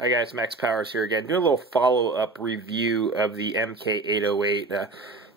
Hi guys, Max Powers here again. Doing a little follow-up review of the MK808 uh,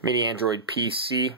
Mini Android PC.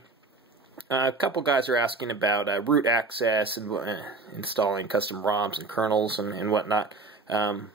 Uh, a couple guys are asking about uh, root access and uh, installing custom ROMs and kernels and, and whatnot. Um,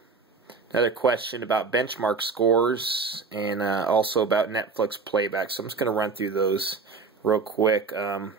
another question about benchmark scores and uh, also about Netflix playback. So I'm just going to run through those real quick. Um,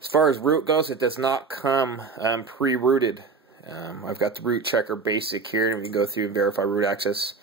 as far as root goes, it does not come um, pre-rooted. Um, I've got the root checker basic here, and we go through and verify root access.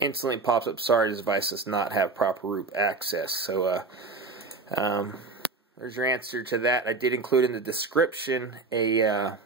Instantly pops up, sorry, this device does not have proper root access. So, uh, um, there's your answer to that. I did include in the description a, uh,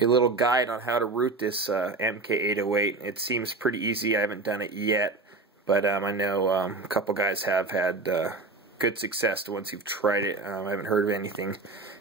a little guide on how to root this uh, MK808. It seems pretty easy. I haven't done it yet, but um, I know um, a couple guys have had uh, good success once you've tried it. Um, I haven't heard of anything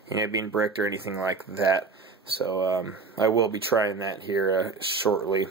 you know, being bricked or anything like that. So um, I will be trying that here uh, shortly.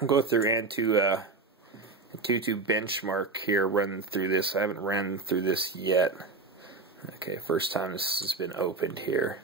I'll go through Antutu, uh, Antutu benchmark here, run through this. I haven't ran through this yet. Okay, first time this has been opened here.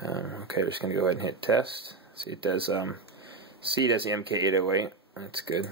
Um, okay, we're just going to go ahead and hit test. See, it does, um, see it has the MK808. That's good.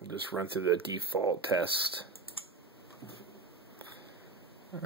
We'll just run through the default test.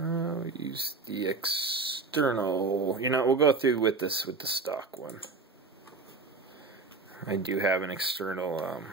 Uh, use the external. You know, we'll go through with this with the stock one. I do have an external um,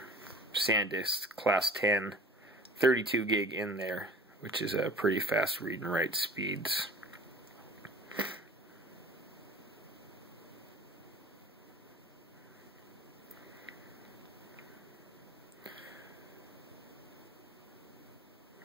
SanDisk Class 10 32 gig in there, which is a pretty fast read and write speeds.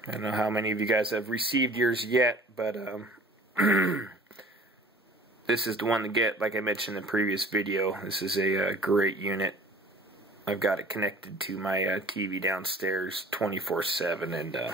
I don't know how many of you guys have received yours yet, but um, this is the one to get. Like I mentioned in the previous video, this is a uh, great unit. I've got it connected to my uh, TV downstairs 24/7, and uh,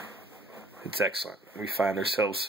it's excellent. We find ourselves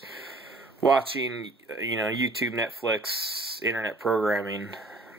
watching, you know, YouTube, Netflix, internet programming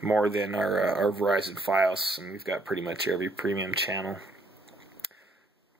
more than our uh, our Verizon Fios, and we've got pretty much every premium channel.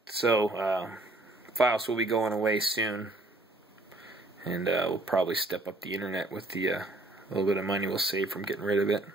So Fios will be going away soon. And uh, we'll probably step up the internet with the uh, little bit of money we'll save from getting rid of it.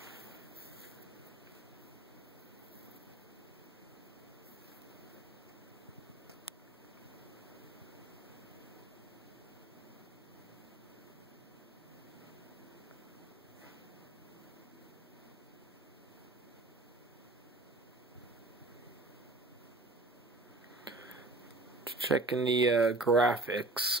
Checking the uh, graphics.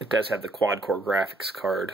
It does have the quad core graphics card,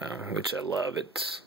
uh, which I love. It's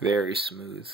very smooth.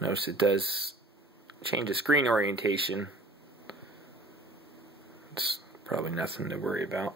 Notice it does change the screen orientation. It's probably nothing to worry about.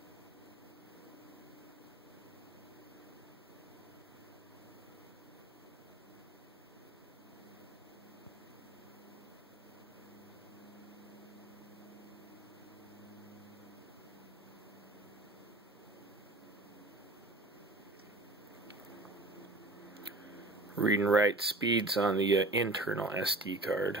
Read and write speeds on the uh, internal SD card.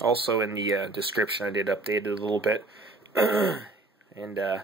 Also in the uh, description I did update it a little bit and uh,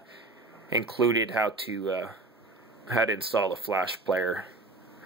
included how to uh, how to install the flash player.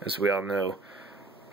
As we all know,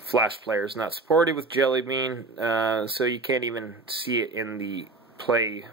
Flash player is not supported with Jelly Bean, uh, so you can't even see it in the Play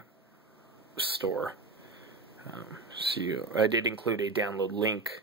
Store. Um, so you, I did include a download link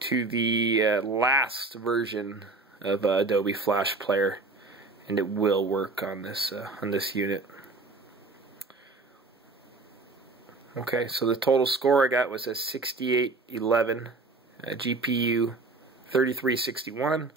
to the uh, last version of uh, Adobe Flash Player, and it will work on this uh, on this unit. Okay, so the total score I got was a 6811. uh, GPU 3361.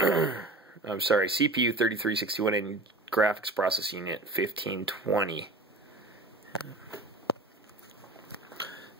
I'm sorry, CPU 3361 and graphics processing unit 1520.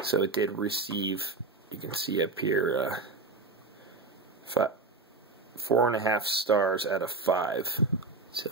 So it did receive, you can see up here, uh, five, four and a half stars out of five. So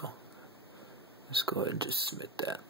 let's go ahead and just submit that.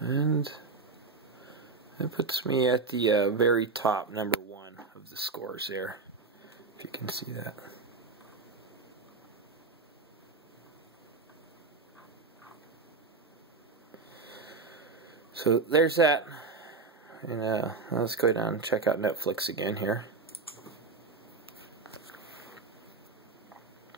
And that puts me at the uh, very top, number one of the scores there, if you can see that. So there's that. And uh, let's go down and check out Netflix again here.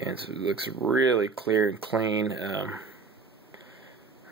Again, so it looks really clear and clean. Um,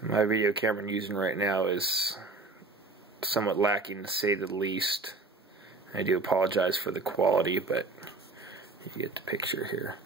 my video camera I'm using right now is somewhat lacking to say the least. I do apologize for the quality, but you get the picture here.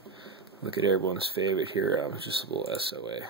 Look at everyone's favorite here, um, just a little SOA.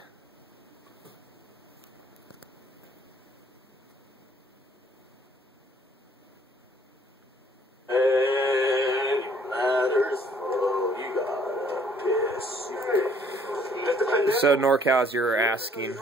So NorCal, as you're asking,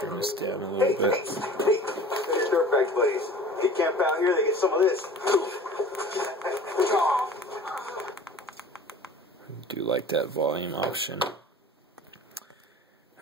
turn this down a little bit. Hey, dirtbag buddies. They camp out here, they get some of this. Do like that volume option.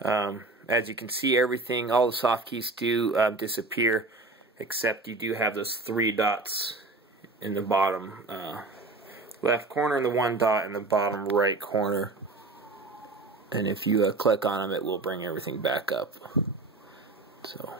Um, as you can see, everything, all the soft keys do uh, disappear, except you do have those three dots in the bottom uh, left corner and the one dot in the bottom right corner and if you uh, click on them it will bring everything back up. So.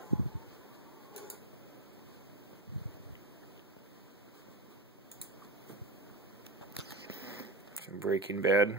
Breaking Bad.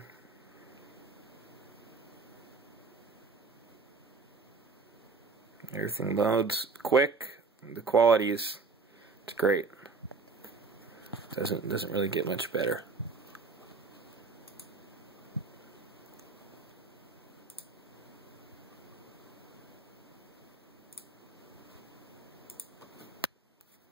Everything loads quick. The quality is it's great. Doesn't doesn't really get much better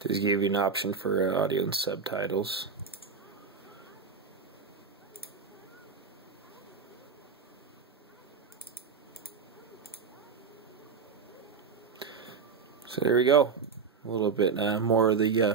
Does give you an option for uh, audio and subtitles. So there we go. A little bit uh, more of the uh,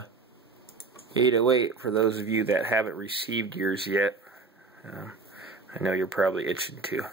808 for those of you that haven't received yours yet. Um, I know you're probably itching to.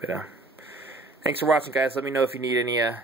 But uh, thanks for watching, guys. Let me know if you need any uh,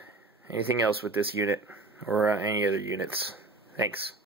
anything else with this unit or uh, any other units. Thanks.